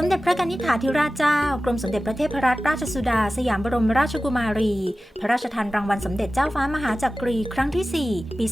สมเด็จพระกนิษฐาธิราชเจ้า กรมสมเด็จพระเทพรัตนราชสุดา สยามบรมราชกุมารี พระราชทานรางวัลสมเด็จเจ้าฟ้ามหาจักรีครั้งที่ 4 ปี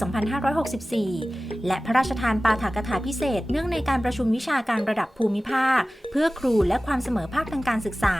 2564 และพระราชทานปาฐกถาพิเศษ เนื่องในการประชุมวิชาการระดับภูมิภาค เพื่อครูและความเสมอภาคทางการศึกษา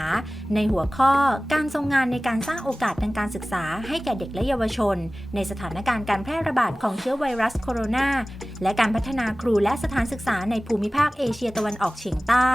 ในหัวข้อการทรงงานในการสร้างโอกาสทางการศึกษา ให้แก่เด็กและเยาวชน ในสถานการณ์การแพร่ระบาดของเชื้อไวรัสโคโรนาและการพัฒนาครูและสถานศึกษาในภูมิภาคเอเชียตะวันออกเฉียงใต้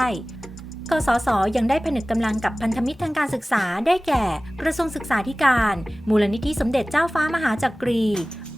กสศยังได้ผนึกกำลังกับพันธมิตรทางการศึกษาได้แก่ กระทรวงศึกษาธิการ มูลนิธิสมเด็จเจ้าฟ้ามหาจักรี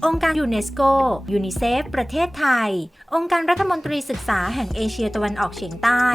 องค์การยูเนสโก ยูนิเซฟ ประเทศไทย องค์การรัฐมนตรีศึกษาแห่งเอเชียตะวันออกเฉียงใต้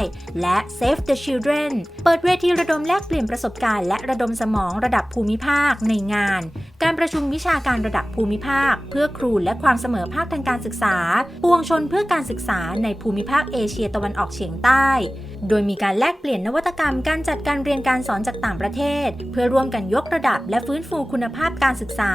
และ Save the Children เปิดเวทีระดมแลกเปลี่ยนประสบการณ์และระดมสมองระดับภูมิภาคในงานการประชุมวิชาการระดับภูมิภาค เพื่อครูและความเสมอภาคทางการศึกษา ปวงชนเพื่อการศึกษาในภูมิภาคเอเชียตะวันออกเฉียงใต้ โดยมีการแลกเปลี่ยนนวัตกรรมการจัดการเรียนการสอนจากต่างประเทศ เพื่อร่วมกันยกระดับและฟื้นฟูคุณภาพการศึกษา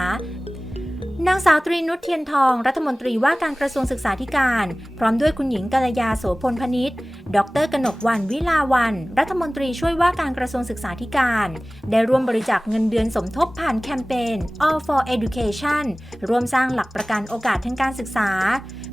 นางสาวตรีนุชเทียนทอง รัฐมนตรีว่าการกระทรวงศึกษาธิการ พร้อมด้วยคุณหญิงกัลยาโสพลพนิษฐ์ดรกนกวันวิลาวัน รัฐมนตรีช่วยว่าการกระทรวงศึกษาธิการ ได้ร่วมบริจาคเงินเดือนสมทบผ่านแคมเปญ All for Education ร่วมสร้างหลักประกันโอกาสทางการศึกษา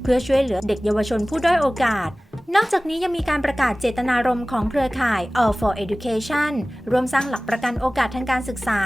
เพื่อช่วยเหลือเด็กเยาวชนผู้ด้อยโอกาส นอกจากนี้ยังมีการประกาศเจตนารมณ์ของเครือข่าย All for Education รวมสร้างหลักประกันโอกาสทางการศึกษา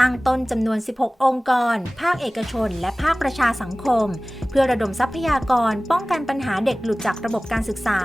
ตั้งต้นจำนวน 16 องค์กร ภาคเอกชน และภาคประชาสังคม เพื่อระดมทรัพยากร ป้องกันปัญหาเด็กหลุดจากระบบการศึกษา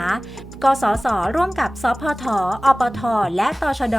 กสศร่วมกับสพทอปท และตชด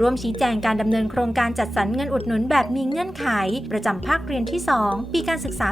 ร่วมชี้แจงการดำเนินโครงการจัดสรรเงินอุดหนุนแบบมีเงื่อนไข ประจำภาคเรียนที่ 2 ปีการศึกษา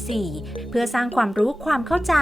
2564 เพื่อสร้างความรู้ความเข้าใจ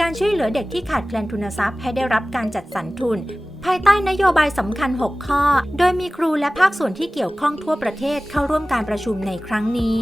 การช่วยเหลือเด็กที่ขาดแคลนทุนทรัพย์ ให้ได้รับการจัดสรรทุนภายใต้นโยบายสำคัญ 6 ข้อ โดยมีครูและภาคส่วนที่เกี่ยวข้องทั่วประเทศเข้าร่วมการประชุมในครั้งนี้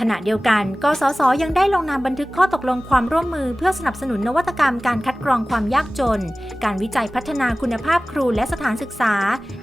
ขณะเดียวกันกสศยังได้ลงนามบันทึกข้อตกลงความร่วมมือเพื่อสนับสนุนนวัตกรรมการคัดกรองความยากจน การวิจัยพัฒนาคุณภาพครูและสถานศึกษา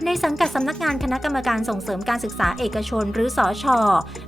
ในสังกัดสำนักงานคณะกรรมการส่งเสริมการศึกษาเอกชน หรือสอชอ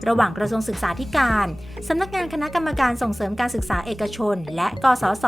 ระหว่างกระทรวงศึกษาธิการสำนักงานคณะกรรมการส่งเสริมการศึกษาเอกชน และกสศ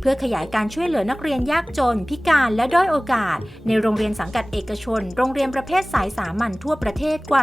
เพื่อขยายการช่วยเหลือนักเรียนยากจน พิการและด้อยโอกาส ในโรงเรียนสังกัดเอกชน โรงเรียนประเภทสายสามัญทั่วประเทศกว่า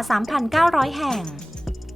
3,900 แห่ง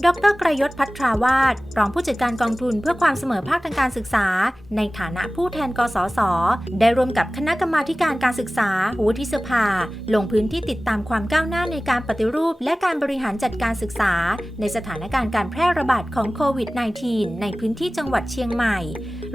ดรกรยศพัทราวาสรองผู้จัดการกองทุนเพื่อความเสมอภาคทางการศึกษา ในฐานะผู้แทนกสศได้ร่วมกับคณะกรรมาการการศึกษาวุฒิสภา ลงพื้นที่ติดตามความก้าวหน้าในการปฏิรูป และการบริหารจัดการศึกษา ในสถานการณ์การแพร่ระบาดของโควิด -19 ในพื้นที่จังหวัดเชียงใหม่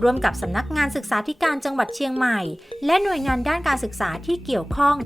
ร่วมกับสำนักงานศึกษาธิการจังหวัดเชียงใหม่ และหน่วยงานด้านการศึกษาที่เกี่ยวข้อง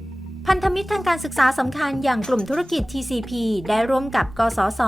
พันธมิตรทางการศึกษาสำคัญอย่างกลุ่มธุรกิจ TCP ได้ร่วมกับกสศ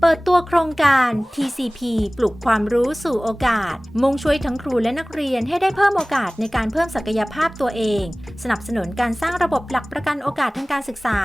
เปิดตัวโครงการ TCP ปลุกความรู้สู่โอกาส มุ่งช่วยทั้งครูและนักเรียนให้ได้เพิ่มโอกาสในการเพิ่มศักยภาพตัวเอง สนับสนุนการสร้างระบบหลักประกันโอกาสทางการศึกษา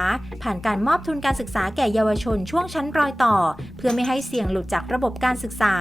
ผ่านการมอบทุนการศึกษาแก่เยาวชนช่วงชั้นรอยต่อ เพื่อไม่ให้เสี่ยงหลุดจากระบบการศึกษา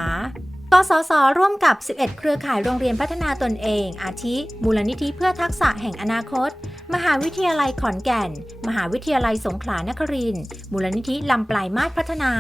กสศร่วมกับ 11 เครือข่ายโรงเรียนพัฒนาตนเอง อาทิ มูลนิธิเพื่อทักษะแห่งอนาคต มหาวิทยาลัยขอนแก่น มหาวิทยาลัยสงขลานครินทร์มูลนิธิลำปลายมาศพัฒนา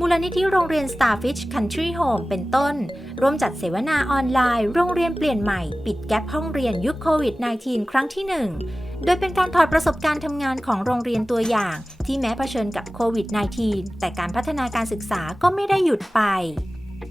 มูลนิธิโรงเรียน Starfish Country Home เป็นต้น ร่วมจัดเสวนาออนไลน์ โรงเรียนเปลี่ยนใหม่ ปิดแกลบห้องเรียนยุคโควิด -19 ครั้งที่ 1 โดยเป็นการถอดประสบการณ์ทำงานของโรงเรียนตัวอย่าง ที่แม้เผชิญกับโควิด -19 แต่การพัฒนาการศึกษาก็ไม่ได้หยุดไป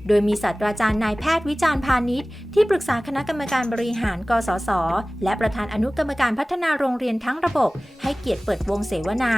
โดยมีศาสตราจารย์นายแพทย์วิจารณ์พาณิชย์ที่ปรึกษาคณะกรรมการบริหาร กสศและประธานอนุกรรมการพัฒนาโรงเรียนทั้งระบบ ให้เกียรติเปิดวงเสวนา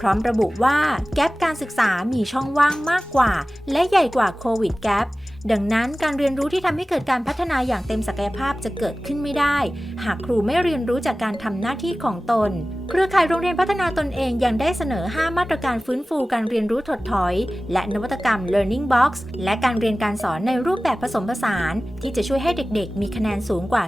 พร้อมระบุว่าแกลบการศึกษามีช่องว่างมากกว่า และใหญ่กว่าโควิดแกลบ ดังนั้นการเรียนรู้ที่ทำให้เกิดการพัฒนาอย่างเต็มศักยภาพจะเกิดขึ้นไม่ได้ หากครูไม่เรียนรู้จากการทำหน้าที่ของตน เครือข่ายโรงเรียนพัฒนาตนเองยังได้เสนอ 5 มาตรการฟื้นฟูการเรียนรู้ถดถอย และนวัตกรรม Learning Box และการเรียนการสอนในรูปแบบผสมผสาน ที่จะช่วยให้เด็กๆ มีคะแนนสูงกว่า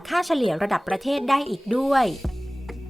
ค่าเฉลี่ยระดับประเทศได้อีกด้วย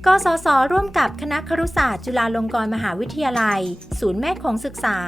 กสศร่วมกับคณะครุศาสตร์จุฬาลงกรณ์มหาวิทยาลัย ศูนย์แม่ของศึกษา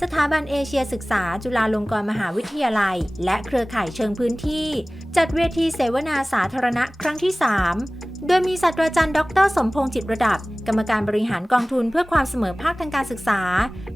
สถาบันเอเชียศึกษา จุฬาลงกรณ์มหาวิทยาลัย และเครือข่ายเชิงพื้นที่ จัดเวทีเสวนาสาธารณะครั้งที่ 3 โดยมีศาสตราจารย์ดร สมพงษ์จิตระดับ กรรมการบริหารกองทุนเพื่อความเสมอภาคทางการศึกษา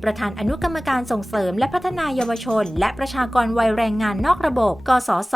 ประธานอนุกรรมการส่งเสริมและพัฒนายาวชน และประชากรวัยแรงงานนอกระบบ กสศ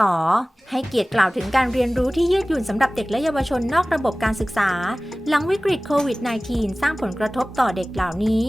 ให้เกียรติกล่าวถึงการเรียนรู้ที่ยืดหยุ่นสำหรับเด็กและเยาวชนนอกระบบการศึกษา หลังวิกฤตโควิด -19 สร้างผลกระทบต่อเด็กเหล่านี้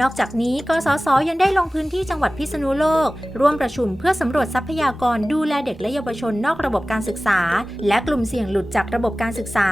นอกจากนี้กสศยังได้ลงพื้นที่จังหวัดพิษณุโลก ร่วมประชุมเพื่อสำรวจทรัพยากรดูแลเด็กและเยาวชนนอกระบบการศึกษา และกลุ่มเสี่ยงหลุดจากระบบการศึกษา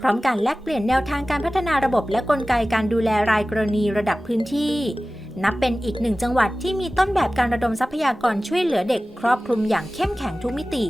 พร้อมการแลกเปลี่ยนแนวทางการพัฒนาระบบและกลไกการดูแลรายกรณีระดับพื้นที่นับเป็นอีกหนึ่งจังหวัดที่มีต้นแบบการระดมทรัพยากรช่วยเหลือเด็กครอบคลุมอย่างเข้มแข็งทุกมิติ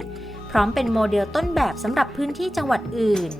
พร้อมเป็นโมเดลต้นแบบสำหรับพื้นที่จังหวัดอื่น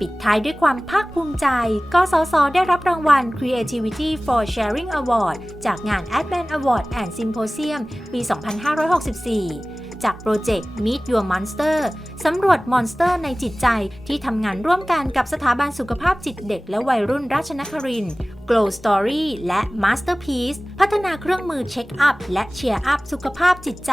ปิดท้ายด้วยความภาคภูมิใจ กสศได้รับรางวัล Creativity for Sharing Award จากงาน Advent Award and Symposium ปี 2564 จากโปรเจกต์ Meet Your Monster สำรวจมอนสเตอร์ในจิตใจที่ทำงานร่วมกันกับสถาบันสุขภาพจิตเด็กและวัยรุ่นราชนครินทร์ Glow Story และ Masterpiece พัฒนาเครื่องมือเช็คอัพและเชียร์อัพสุขภาพจิตใจ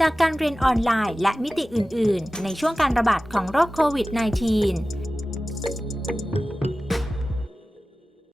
จากการเรียนออนไลน์และมิติอื่น ๆ ในช่วงการระบาดของโรคโควิด -19